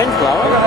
Penjla, oi?